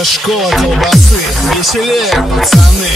Это школа колбасы. Веселее, пацаны.